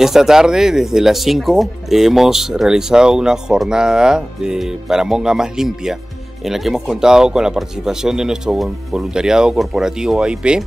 Esta tarde, desde las 5, hemos realizado una jornada de Paramonga más limpia, en la que hemos contado con la participación de nuestro voluntariado corporativo AIP,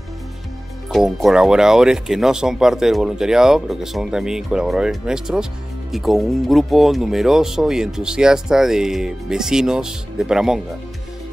con colaboradores que no son parte del voluntariado, pero que son también colaboradores nuestros, y con un grupo numeroso y entusiasta de vecinos de Paramonga.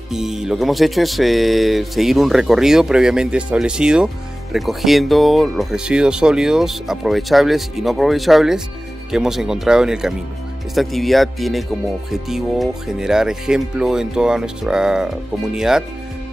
Y lo que hemos hecho es eh, seguir un recorrido previamente establecido, recogiendo los residuos sólidos, aprovechables y no aprovechables que hemos encontrado en el camino. Esta actividad tiene como objetivo generar ejemplo en toda nuestra comunidad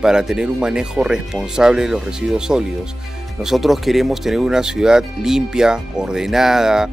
para tener un manejo responsable de los residuos sólidos. Nosotros queremos tener una ciudad limpia, ordenada,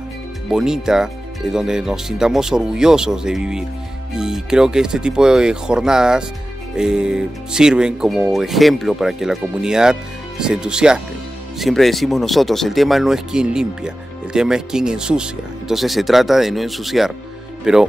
bonita, donde nos sintamos orgullosos de vivir. Y creo que este tipo de jornadas eh, sirven como ejemplo para que la comunidad se entusiasme. Siempre decimos nosotros, el tema no es quién limpia, el tema es quién ensucia. Entonces se trata de no ensuciar. Pero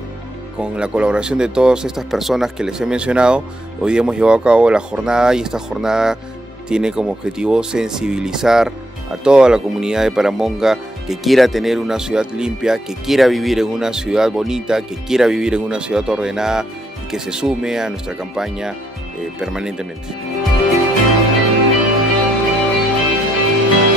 con la colaboración de todas estas personas que les he mencionado, hoy día hemos llevado a cabo la jornada y esta jornada tiene como objetivo sensibilizar a toda la comunidad de Paramonga que quiera tener una ciudad limpia, que quiera vivir en una ciudad bonita, que quiera vivir en una ciudad ordenada y que se sume a nuestra campaña eh, permanentemente.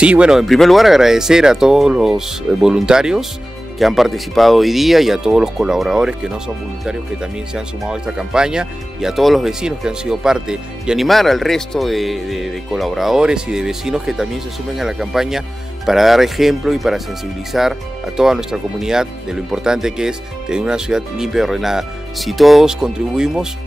Sí, bueno, en primer lugar agradecer a todos los eh, voluntarios que han participado hoy día y a todos los colaboradores que no son voluntarios que también se han sumado a esta campaña y a todos los vecinos que han sido parte y animar al resto de, colaboradores y de vecinos que también se sumen a la campaña para dar ejemplo y para sensibilizar a toda nuestra comunidad de lo importante que es tener una ciudad limpia y ordenada. Si todos contribuimos,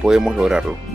podemos lograrlo.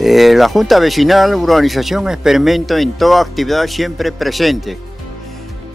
Eh, la Junta Vecinal, Urbanización, Experimento en toda actividad siempre presente.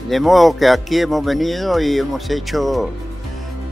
De modo que aquí hemos venido y hemos hecho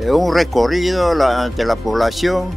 eh, un recorrido ante la población.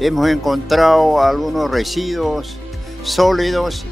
Hemos encontrado algunos residuos sólidos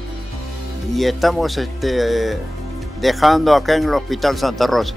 y estamos este, dejando acá en el Hospital Santa Rosa.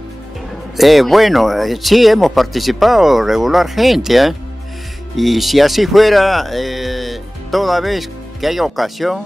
Eh, bueno, sí hemos participado regular gente, y si así fuera, toda vez que haya ocasión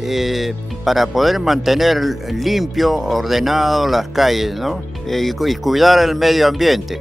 eh, para poder mantener limpio, ordenado las calles ¿no? Eh, y, cuidar el medio ambiente.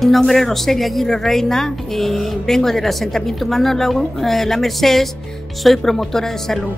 Mi nombre es Roselia Aguirre Reina, y vengo del asentamiento humano La, eh, La Mercedes, soy promotora de salud.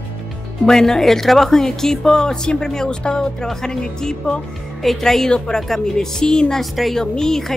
Bueno, el trabajo en equipo, siempre me ha gustado trabajar en equipo. He traído por acá a mi vecina, he traído a mi hija,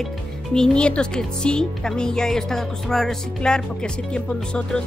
mis nietos que sí, también ya están acostumbrados a reciclar porque hace tiempo nosotros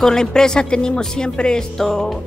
con la empresa tenemos siempre esto,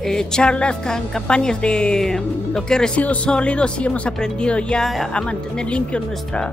eh, charlas, campañas de mm, lo que es residuos sólidos y hemos aprendido ya a mantener limpio nuestra,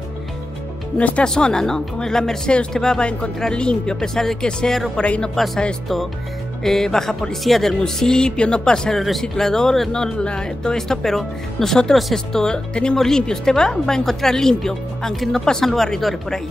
nuestra zona, ¿no? Como es la Mercedes, usted va, va a encontrar limpio, a pesar de que es cerro, por ahí no pasa esto eh, baja policía del municipio, no pasa el reciclador, no todo esto, pero nosotros esto tenemos limpio. Usted va, va a encontrar limpio, aunque no pasan los barridores por ahí.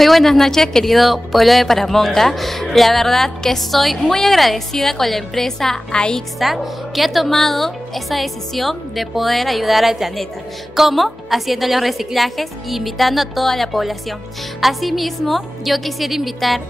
Muy buenas noches, querido pueblo de Paramonga. La verdad que estoy muy agradecida con la empresa AIXA que ha tomado esa decisión de poder ayudar al planeta. ¿Cómo? Haciendo los reciclajes e invitando a toda la población. Asimismo, yo quisiera invitar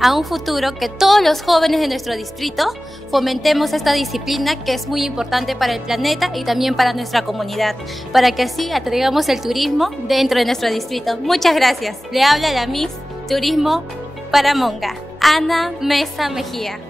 a un futuro que todos los jóvenes de nuestro distrito fomentemos esta disciplina que es muy importante para el planeta y también para nuestra comunidad, para que así atraigamos el turismo dentro de nuestro distrito. Muchas gracias. Le habla la Miss Turismo para Monga, Ana Mesa Mejía.